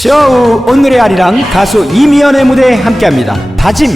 쇼 오늘의 아리랑 가수 이미연의 무대에 함께합니다. 다짐.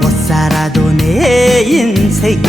못 살아도 내 인생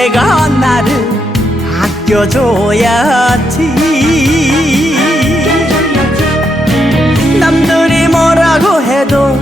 내가 나를 아껴줘야지. 남들이 뭐라고 해도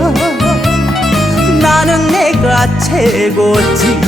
나는 내가 최고지.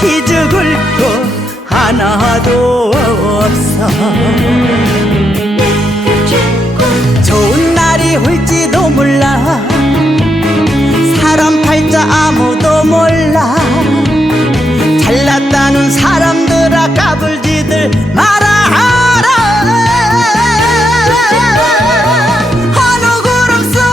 기죽을 거 하나도 없어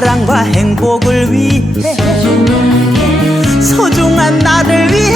사랑과 행복을 위해 소중한 나를 위해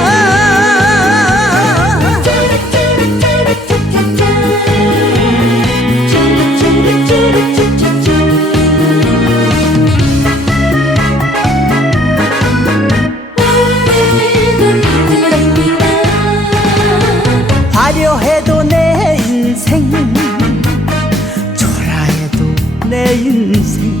내 인생.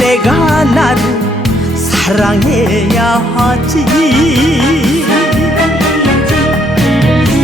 내가 나를 사랑해야 하지.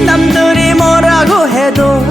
남들이 뭐라고 해도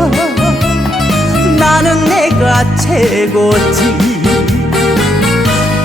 나는 내가 최고지.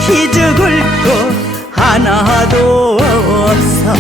기죽을 거 하나도 없어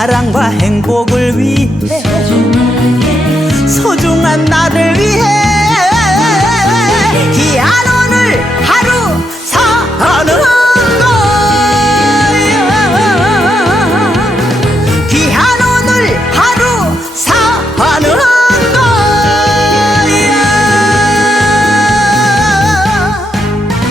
사랑과 행복을 위해 소중한 나를 위해.